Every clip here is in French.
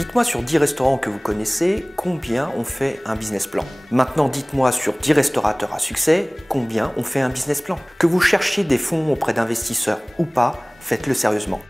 Dites-moi sur 10 restaurants que vous connaissez, combien on fait un business plan? Maintenant, dites-moi sur 10 restaurateurs à succès, combien on fait un business plan? Que vous cherchiez des fonds auprès d'investisseurs ou pas, faites-le sérieusement.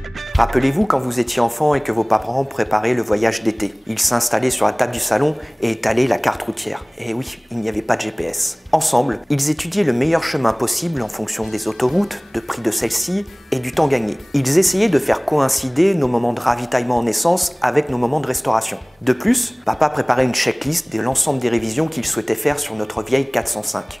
Rappelez-vous quand vous étiez enfant et que vos parents préparaient le voyage d'été. Ils s'installaient sur la table du salon et étalaient la carte routière. Et oui, il n'y avait pas de GPS. Ensemble, ils étudiaient le meilleur chemin possible en fonction des autoroutes, de prix de celles-ci et du temps gagné. Ils essayaient de faire coïncider nos moments de ravitaillement en essence avec nos moments de restauration. De plus, papa préparait une checklist de l'ensemble des révisions qu'il souhaitait faire sur notre vieille 405.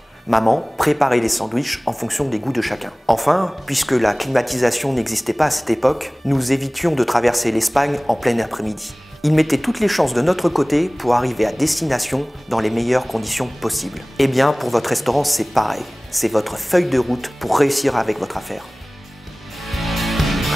Maman préparait les sandwichs en fonction des goûts de chacun. Enfin, puisque la climatisation n'existait pas à cette époque, nous évitions de traverser l'Espagne en plein après-midi. Il mettait toutes les chances de notre côté pour arriver à destination dans les meilleures conditions possibles. Eh bien, pour votre restaurant, c'est pareil. C'est votre feuille de route pour réussir avec votre affaire.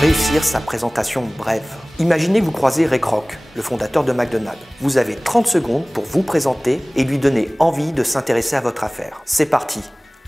Réussir sa présentation brève. Imaginez vous croisez Ray Kroc, le fondateur de McDonald's. Vous avez 30 secondes pour vous présenter et lui donner envie de s'intéresser à votre affaire. C'est parti,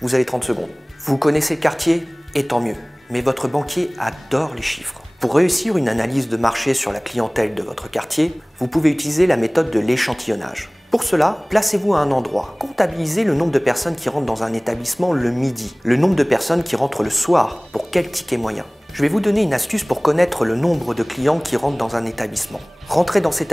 vous avez 30 secondes. Vous connaissez le quartier Et tant mieux. Mais votre banquier adore les chiffres. Pour réussir une analyse de marché sur la clientèle de votre quartier, vous pouvez utiliser la méthode de l'échantillonnage. Pour cela, placez-vous à un endroit. Comptabilisez le nombre de personnes qui rentrent dans un établissement le midi, le nombre de personnes qui rentrent le soir, pour quel ticket moyen? Je vais vous donner une astuce pour connaître le nombre de clients qui rentrent dans un établissement. Rentrez dans cet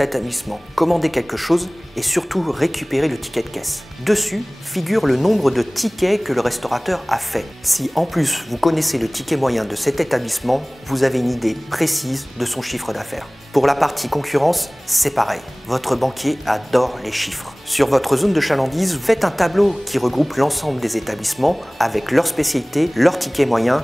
établissement, commandez quelque chose et surtout récupérez le ticket de caisse. Dessus figure le nombre de tickets que le restaurateur a fait. Si en plus vous connaissez le ticket moyen de cet établissement, vous avez une idée précise de son chiffre d'affaires. Pour la partie concurrence, c'est pareil. Votre banquier adore les chiffres. Sur votre zone de chalandise, faites un tableau qui regroupe l'ensemble des établissements avec leurs spécialités, leurs tickets moyens,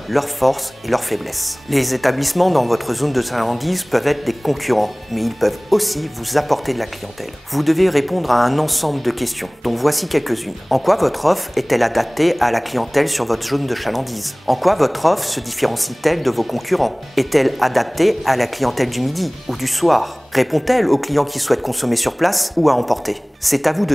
leurs forces et leurs faiblesses. Les établissements dans votre zone de chalandise peuvent être des concurrents, mais ils peuvent aussi vous apporter de la clientèle. Vous devez répondre à un ensemble de questions, dont voici quelques-unes. En quoi votre offre est-elle adaptée à la clientèle sur votre zone de chalandise? En quoi votre offre se différencie-t-elle de vos concurrents? Est-elle adaptée à la clientèle du midi ou du soir? Répond-elle aux clients qui souhaitent consommer sur place ou à emporter? C'est à vous de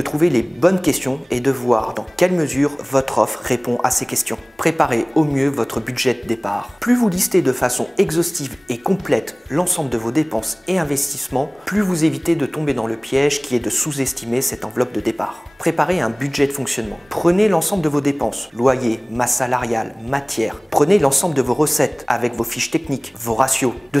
trouver les bonnes questions et de voir dans quelle mesure votre offre répond à ces questions. Préparez au mieux votre budget de départ. Plus vous listez de façon exhaustive et complète l'ensemble de vos dépenses et investissements, plus vous évitez de tomber dans le piège qui est de sous-estimer cette enveloppe de départ. Préparez un budget de fonctionnement. Prenez l'ensemble de vos dépenses, loyer, masse salariale, matière. Prenez l'ensemble de vos recettes avec vos fiches techniques, vos ratios. De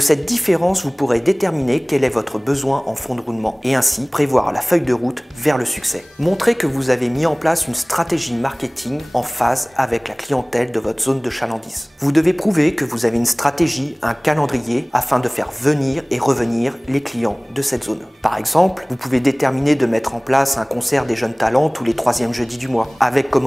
cette différence, vous pourrez déterminer quel est votre besoin en fonds de roulement et ainsi prévoir la feuille de route vers le succès. Montrez que vous avez mis en place une stratégie marketing en phase avec la clientèle de votre zone de chalandise. Vous devez prouver que vous avez une stratégie, un calendrier afin de faire venir et revenir les clients de cette zone. Par exemple, vous pouvez déterminer de mettre en place un concert des jeunes talents tous les troisièmes jeudis du mois, avec comme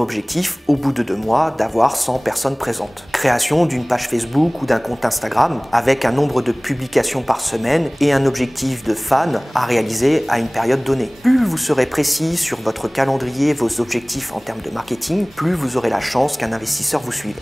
objectif, au bout de deux mois, d'avoir 100 personnes présentes. Création d'une page Facebook ou d'un compte Instagram avec un nombre de publications par semaine et un objectif de fans à réaliser à une période donnée. Plus vous serez précis sur votre calendrier, vos objectifs en termes de marketing, plus vous aurez la chance qu'un investisseur vous suive.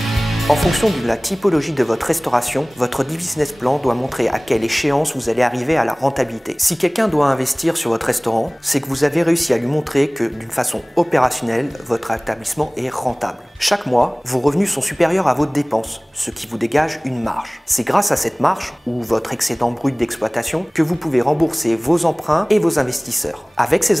En fonction de la typologie de votre restauration, votre business plan doit montrer à quelle échéance vous allez arriver à la rentabilité. Si quelqu'un doit investir sur votre restaurant, c'est que vous avez réussi à lui montrer que d'une façon opérationnelle, votre établissement est rentable. Chaque mois, vos revenus sont supérieurs à vos dépenses, ce qui vous dégage une marge. C'est grâce à cette marge, ou votre excédent brut d'exploitation, que vous pouvez rembourser vos emprunts et vos investisseurs. Avec ces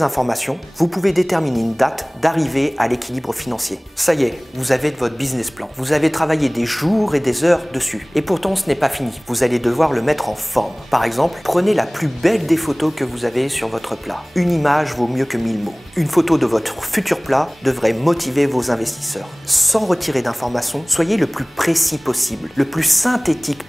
informations, vous pouvez déterminer une date d'arrivée à l'équilibre financier. Ça y est, vous avez votre business plan. Vous avez travaillé des jours et des heures dessus. Et pourtant, ce n'est pas fini. Vous allez devoir le mettre en forme. Par exemple, prenez la plus belle des photos que vous avez sur votre plat. Une image vaut mieux que mille mots. Une photo de votre futur plat devrait motiver vos investisseurs sans retirer d'informations, soyez le plus précis possible, le plus synthétique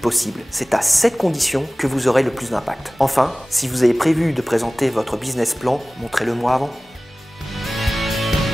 possible. C'est à cette condition que vous aurez le plus d'impact. Enfin, si vous avez prévu de présenter votre business plan, montrez-le moi avant.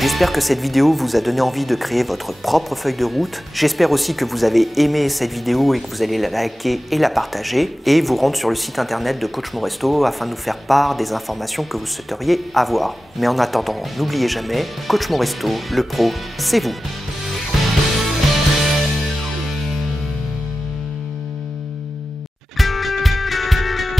J'espère que cette vidéo vous a donné envie de créer votre propre feuille de route. J'espère aussi que vous avez aimé cette vidéo et que vous allez la liker et la partager et vous rendre sur le site internet de Coach Moresto afin de nous faire part des informations que vous souhaiteriez avoir. Mais en attendant, n'oubliez jamais, Coach Moresto, le pro, c'est vous.